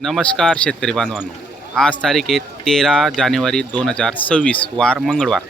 नमस्कार शेतकरी बांधवांनो. आज तारीख आहे तेरा जानेवारी दोन हजार सव्वीस वार मंगळवार.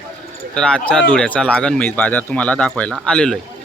तर आजचा धुळ्याचा लागण म्हैस बाजार तुम्हाला दाखवायला आलेलो आहे.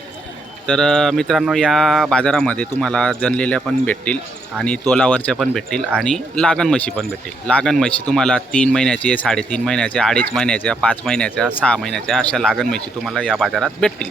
तर मित्रांनो या बाजारामध्ये तुम्हाला जनलेल्या पण भेटतील आणि तोलावरच्या पण भेटतील आणि लागण म्हशी पण भेटतील. लागण म्हशी तुम्हाला तीन महिन्याचे साडेतीन महिन्याच्या अडीच महिन्याच्या पाच महिन्याच्या सहा महिन्याच्या अशा लागण म्हशी तुम्हाला या बाजारात भेटतील.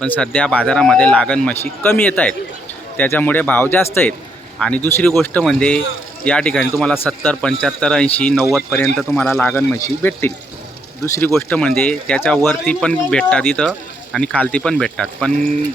पण सध्या बाजारामध्ये लागण म्हशी कमी येत आहेत. त्याच्यामुळे भाव जास्त आहेत. आणि दुसरी गोष्ट म्हणजे या ठिकाणी तुम्हाला सत्तर पंच्याहत्तर ऐंशी नव्वदपर्यंत तुम्हाला लागण म्हशी भेटतील. दुसरी गोष्ट म्हणजे त्याच्यावरती पण भेटतात इथं आणि खालती पण भेटतात. पण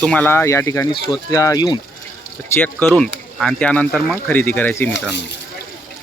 तुम्हाला या ठिकाणी स्वतः येऊन चेक करून आणि त्यानंतर मग खरेदी करायची मित्रांनो.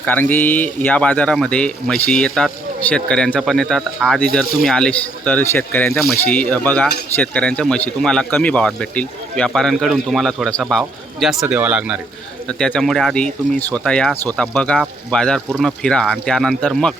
कारण की या बाजारामध्ये म्हशी येतात शेतकऱ्यांच्या पण येतात. आधी जर तुम्ही आले तर शेतकऱ्यांच्या म्हशी बघा शेतकऱ्यांच्या म्हशी तुम्हाला कमी भावात भेटतील. व्यापाऱ्यांकडून तुम्हाला थोडासा भाव जास्त द्यावा लागणार आहे. तर त्याच्यामुळे आधी तुम्ही स्वतः या स्वतः बघा बाजार पूर्ण फिरा आणि त्यानंतर मग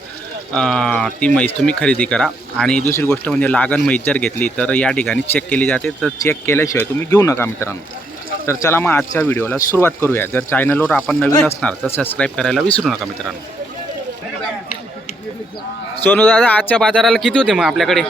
ती म्हैस तुम्ही खरेदी करा. आणि दुसरी गोष्ट म्हणजे लागण म्हैस जर घेतली तर या ठिकाणी चेक केली जाते. तर चेक केल्याशिवाय तुम्ही घेऊ नका मित्रांनो. तर चला मग आजच्या व्हिडिओला सुरुवात करूया. जर चॅनलवर आपण नवीन असणार तर सबस्क्राईब करायला विसरू नका मित्रांनो. सोनू दादा आजच्या बाजाराला किती होते मग आपल्याकडे?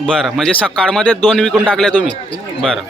बरं म्हणजे सकाळमध्ये दोन विकून टाकल्या तुम्ही? बरं.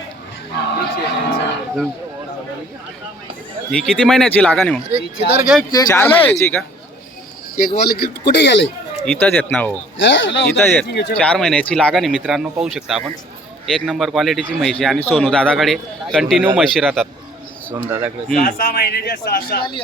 ही किती महिन्याची लागा नाही मग? चार महिन्याची का? कुठे गेले? इथंच येत ना हो. हैं? इथंच येत चार महिन्याची लागा नाही मित्रांनो पाहू शकता आपण. एक नंबर क्वालिटीची म्हैशी आणि सोनू दादाकडे कंटिन्यू म्हशी राहतात. हम्म.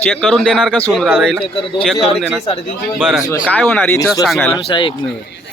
चेक करून देणार का सोनू दादा चेक करून- चेक करून देणार. बरं. काय होणार इथं सांगायला?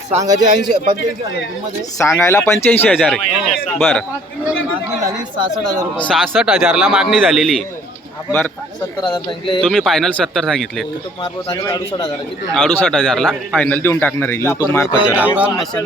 सांगायचे ऐंशी पंच्याऐंशी हजारमध्ये सांगायला पंच्याऐंशी हजार आहे. बरं. मागणी झाली सहासष्ट हजार रुपये. सहासष्ट हजारला मागणी झालेली. आपण बरं. सत्तर हजार सांगितले. तुम्ही फायनल सत्तर सांगितले. युट्यूब मार्फत आणि अडुसष्ट हजाराची दोन. अडुसष्ट हजारला फायनल देऊन टाकणार आहे युट्यूब मार्फत जरा. गावरान मसन.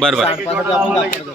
बरं, बरं.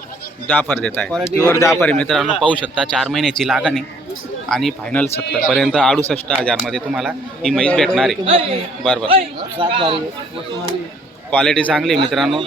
जाफर देत. आहे. प्युअर जाफर आहे मित्रांनो पाहू शकता चार महिन्याची लागण आहे. आणि फायनल सत्तरपर्यंत अडुसष्ट हजारमध्ये तुम्हाला ही म्हैस भेटणार आहे. बरं बरं भारी. क्वालिटी चांगली आहे मित्रांनो.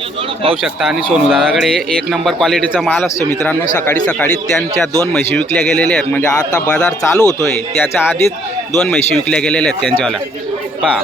पाहू शकता आणि सोनू दादाकडे एक नंबर क्वालिटीचा माल असतो मित्रांनो. सकाळी सकाळी त्यांच्या दोन म्हशी विकल्या गेलेल्या आहेत. म्हणजे आता बाजार चालू होतोय. त्याच्या आधीच दोन म्हशी विकल्या गेलेल्या आहेत त्यांच्यावाल्या. पहा.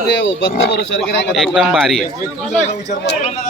एकदम भारी आहे.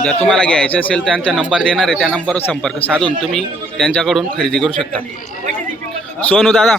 जर तुम्हाला घ्यायचे असेल त्यांचा नंबर देणार आहे त्या नंबरवर संपर्क साधून तुम्ही त्यांच्याकडून खरेदी करू शकता. सोनू दादा.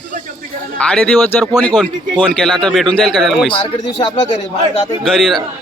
आडे दिवस जर कोणी कोण फोन केला तर भेटून जाईल का त्याला म्हैस? मार्केट दिवशी आपला घरी माल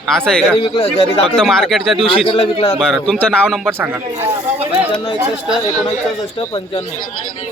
असं आहे घरी विकलं- घरी का फक्त नाही. मार्केटच्या दिवशीच. मार्केटला विकला जातो. बरं तुमचं नाव नंबर सांगा. पंच्याण्णव एकसष्ट एकोणऐंशी चौसष्ट पंच्याण्णव.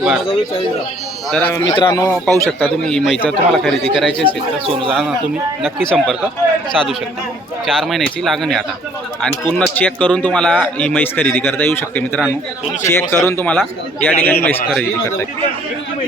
बरं. नव्वद चाळीस गाव. तर मित्रांनो पाहू शकता तुम्ही ही जर तुम्हाला खरेदी करायची असेल तर सोनू दादा तुम्ही नक्की संपर्क साधू शकता. चार महिन्याची लागण आहे आता. आणि पूर्ण चेक करून तुम्हाला ही म्हैस खरेदी करता येऊ शकते मित्रांनो. चेक करून तुम्हाला या ठिकाणी म्हैस खरेदी करता येईल.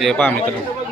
हे पहा मित्रांनो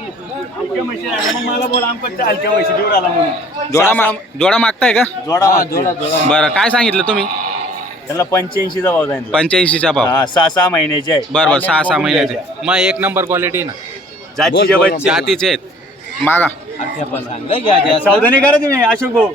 जोडा मा जोडा मागताय का? जोडा जोडा जोडा बरं काय सांगितलं तुम्ही? त्यांना पंच्याऐंशीचा भाव. जाईल पंच्याऐंशीचा भाव हा, सहा सहा महिन्याचे आहे बरं बरं सहा सहा महिन्याचे. मग एक नंबर क्वालिटी ना. जातीचे बच्चे. जातीचे आहेत. मागा. सावधानी करा तुम्ही अशोक भाऊ.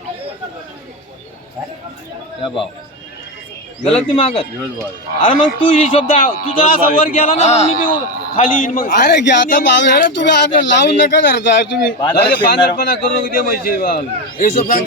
गलत नाही मागत. अरे मग तू हिशोब तुझा असा वर गेला ना मग मी बी खाली येईन मग अरे घ्याचा भाव आहे ना तुम्ही आता लावून नका धरता तुम्ही अरे. पांढरपणा करू नको दे म्हैशी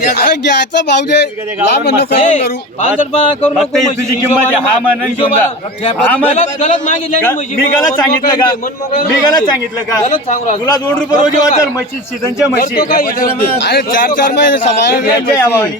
अरे घ्याचा भाव दे लाभ नका करू पांढरपणा करू फक्त नको ही म्हैशी. तुझी किंमत आहे हा म्हणून घेऊन जा हिशोबाला- हा म्हण. गलत गलत मागितलं ना म्हैशी. मी गलत सांगितलं का मन मोकळं मी. गलत सांगितलं का गलत सांगू राहिलो. तुला दोन रुपये रोजी वाचल म्हशी सीझनच्या म्हशी करतो काय? अरे चार चार महिने सांभाळा द्यायच्या या भावानी.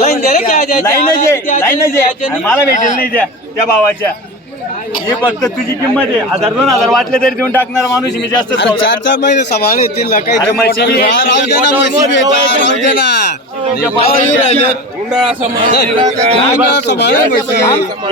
लाईन दे रे काय द्यायची? लाईनच द्यायची, आहे द्यायची, लाईनच द्यायची आहे नाही. मला भेटेल नाही त्या त्या भावाच्या हे फक्त तुझी किंमत आहे. हजार दोन हजार वाटले तरी देऊन टाकणार माणूस मी जास्त अरे चार चार महिने सांभाळ येतील ना काही अरे म्हशी बी- हा, राहू दे ना म्हशी बी येतात, राहू दे ना. सीझनच्या गावाला येऊ राहिले. उन्हाळा सांभाळ म्हशी.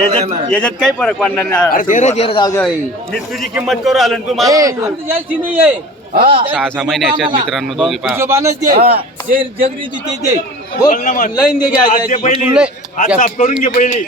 याच्यात याच्यात काही फरक पडणार नाही. मी तुझी किंमत करू आलो आणि तू मला आमचं जास्ती नाही आहे. सहा सहा महिन्याचे आहेत मित्रांनो दोघी पहा. हिशोबानंच दे. जे जगरी ती ते दे. बोल ना मग. लाईन दे घ्या. पहिली हात साफ करून घे पहिली.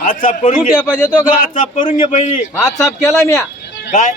हात साफ करून घे. टेपा देतो तू का? हात साफ करून घे पहिली. हात साफ केला मी काय?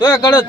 तुझ्याकडंच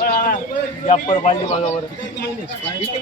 या पर पाहिजे बघा बरं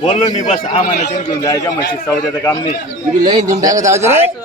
बोललो मी बस हा महिन्याच्या घेऊन जायच्या म्हशी चौद्याचं काम नाही.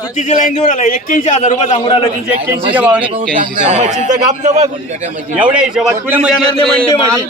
कितीची लाईन देऊ राहिला एक्क्याऐंशी हजार रुपये सांगू राहिला तीनशे एक्क्याऐंशीच्या भावाने. 81 च्या भावाने. म्हशीचं काम तर बघ. एवढ्या हिशोबात कुणी देणार नाही म्हणते माझी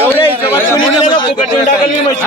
एवढ्या हिशोबात कुणी देणार फुकट देऊन टाकेल मी म्हशी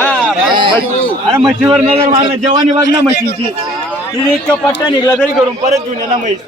अरे म्हशीवर नजर मारणं जवानी बघ ना म्हशींची तिने इतका पट्टा निघला तरी करून परत घेऊन ये ना म्हैस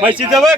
म्हशीचं बघ.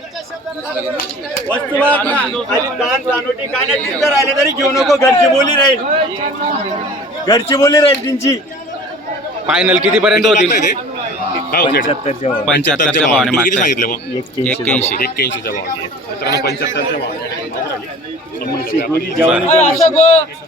वस्तू आणि कान कानोटी जर आले तरी घेऊ नको. घरची बोली राहील. घरची बोली राहील त्यांची फायनल किती पर्यंत होतील पंच्याहत्तरच्या भावाने. पंच्याहत्तरच्या भावाने तुम्ही किती मागतात सांगितलं मग एक्क्याऐंशीच्या एक्क्याऐंशी एक्क्याऐंशीचा भाव आहे. मित्रांनो पंच्याहत्तरच्या भाव म्हशी गोरी जवानीच्या म्हशी.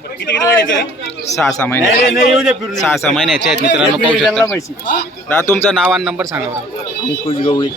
किती किती महिन्याचं आहे? सहा सहा नाही महिने. नाही, येऊ दे फिरून. सहा सहा महिन्याचे आहेत मित्रांनो पाहू शकता. म्हशी दादा तुमचं नाव आणि नंबर सांगा बरं. अंकुश गवळी.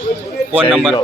Phone number?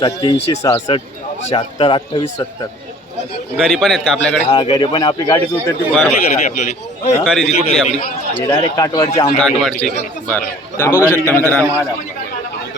सत्याऐंशी सहासष्ट शहात्तर अठ्ठावीस सत्तर. घरी पण आहेत का आपल्याकडे? हा घरी पण आपली गाडीच उतरते बरं. किती खरेदी आपल्याला? खरेदी कुठली आपली? हे डायरेक्ट काटवाडची. काटवाडची. बरं. तर बघू शकता मित्रांनो.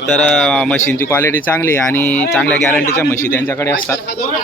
तर म्हशींची क्वालिटी चांगली आहे आणि चांगल्या गॅरंटीच्या म्हशी त्यांच्याकडे असतात.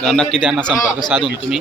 तर नक्की त्यांना संपर्क साधून तुम्ही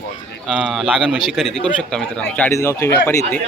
लागण म्हशी खरेदी करू शकता मित्रांनो. चाळीसगावचे व्यापारी इथे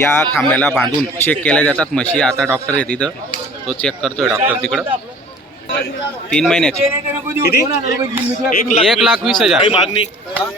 या खांब्याला बांधून चेक केल्या जातात म्हशी आता डॉक्टर आहे तिथं तो चेक करतोय डॉक्टर तिकडं. तीन महिन्याची किती एक लाख वीस हज़ार। काही मागणी?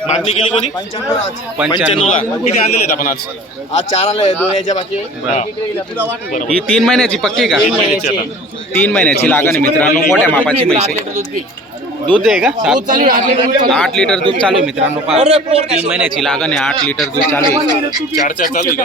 मागणी केली कोणी? पंच्याण्णव पंच्याण्णव लाख। किती आणलेले आहेत आपण आज? आज चार आले दोन याच्या बाकी ही. तीन महिन्याची पक्की आहे तीन महिन्याची का आता. तीन महिन्याची लागण आहे मित्रांनो मोठ्या मापाची म्हैस आहे. दूध आहे का? सात? आठ लिटर दूध चालू आहे मित्रांनो पहा. तीन महिन्याची लागण आहे आठ लिटर दूध चालू आहे. चार चार चालू आहे का.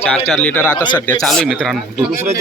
चार चार लिटर आता सध्या चालू आहे मित्रांनो दूध दुसऱ्या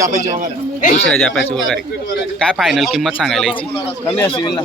जाप्याची वगैरे काय फायनल किंमत सांगायला याची कमी असेल ना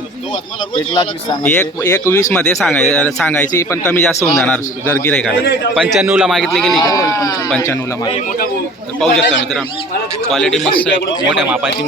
एक लाख वीस सांगा एक एक वीसमध्ये सांगाय सांगायची पण कमी जास्त होऊन जाणार जर गिरायकाला पंच्याण्णवला मागितली गेली का पंच्याण्णवला मागितली तर पाहू शकता मित्रांनो क्वालिटी मस्त आहे मोठ्या मापाची.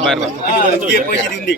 बरं बरं पैसे देऊन दे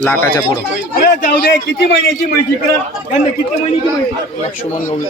लाखाच्या पुढं. अरे जाऊ दे. किती महिन्याची माहिती? कर त्यांना किती महिन्याची माहिती? लक्ष्मण गवळी.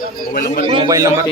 मोबाईल नंबर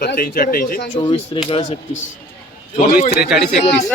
सत्याऐंशी अठ्ठ्याऐंशी. चोवीस त्रेचाळीस एकतीस. चोवीस त्रेचाळीस एकतीस.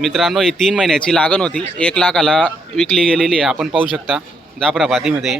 मित्रांनो ही तीन महिन्याची लागण होती. एक लाखाला विकली गेलेली आहे. आपण पाहू शकता. जाफराबादीमध्ये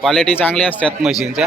क्वालिटी चांगल्या असतात म्हशींच्या.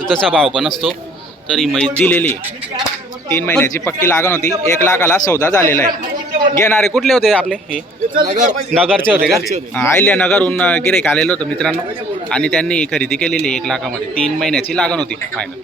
तर तसा भाव पण असतो. तर ही म्हैस दिलेली आहे. तीन महिन्याची पक्की लागण होती. एक लाखाला सौदा झालेला आहे. घेणारे कुठले होते आपले? हे? नगरचे होते का? आयल्या नगरहून गिरेक आलेलं होतं मित्रांनो. आणि त्यांनी खरेदी केलेली आहे एक लाखामध्ये. तीन महिन्याची लागण होती. फायनल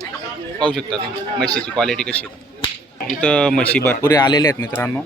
पाहू शकता तुम्ही. म्हशीची क्वालिटी कशी आहे. इथं म्हशी भरपूर आलेल्या आहेत मित्रांनो.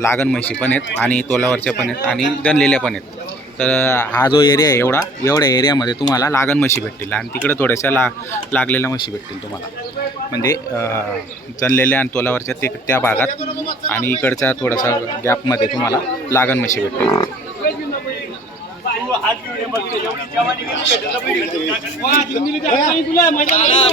लागण म्हशी पण आहेत आणि तोलावरच्या पण आहेत आणि जनलेल्या पण आहेत. तर हा जो एरिया आहे एवढा एवढ्या एरियामध्ये तुम्हाला लागण म्हशी भेटतील आणि तिकडे थोड्याशा ला लागलेल्या म्हशी भेटतील तुम्हाला. म्हणजे जनलेल्या आणि तोलावरच्या ते त्या भागात आणि इकडच्या थोडासा गॅपमध्ये तुम्हाला लागण म्हशी भेटतील.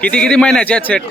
किती किती महिन्याचे आहेत सेट?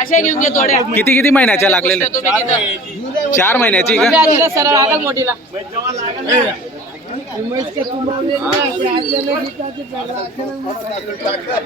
अशा घेऊन घे थोड्या. किती किती महिन्याच्या लागलेल्या तुम्ही तिथं. चार महिन्याची का? आधीला सरळ आकाल मोठीला.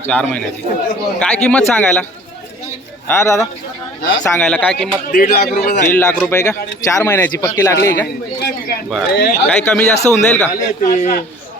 चार महिन्याची. काय किंमत सांगायला? हा दादा? सांगायला काय किंमत? दीड लाख रुपये दीड लाख रुपये का? चार महिन्याची पक्की लागली आहे का? बरं. काही कमी जास्त होऊन जाईल का?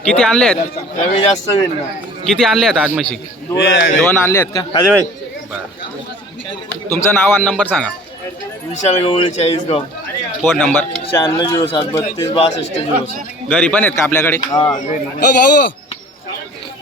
किती आणले आहेत? कमी जास्त होईल ना. किती आणले आहेत आज म्हशी? दोन आणले. आहेत का? अरे भाई. बरं. तुमचं नाव आणि नंबर सांगा. Vishal Gawali Chalisgaon phone number. शहाण्णव झिरो सात बत्तीस बासष्ट झिरो सात. घरी पण आहेत का आपल्याकडे? हा घरी. भाऊ.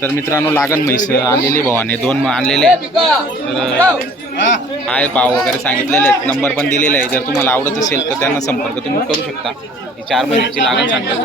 तर मित्रांनो लागण म्हैस आणलेली भावाने. दोन आणलेले. आहेत. तर आहे भाव वगैरे सांगितलेले आहेत. नंबर पण दिलेला आहे. जर तुम्हाला आवडत असेल तर त्यांना संपर्क तुम्ही करू शकता. ही चार महिन्याची लागण सांगतो.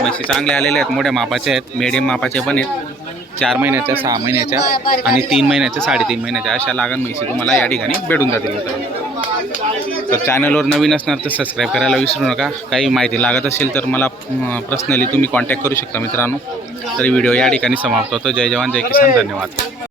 म्हशी चांगले आलेले आहेत. मोठ्या मापाचे आहेत. मिडियम मापाचे पण आहेत. चार महिन्याच्या सहा महिन्याच्या आणि तीन महिन्याच्या साडेतीन महिन्याच्या अशा लागण म्हशी तुम्हाला या ठिकाणी भेटून जातील मित्रांनो. तर चॅनलवर नवीन असणार तर सबस्क्राईब करायला विसरू नका. काही माहिती लागत असेल तर मला पर्सनली तुम्ही कॉन्टॅक्ट करू शकता मित्रांनो. तर व्हिडिओ या ठिकाणी समाप्त होतो. जय जवान जय किसान. धन्यवाद.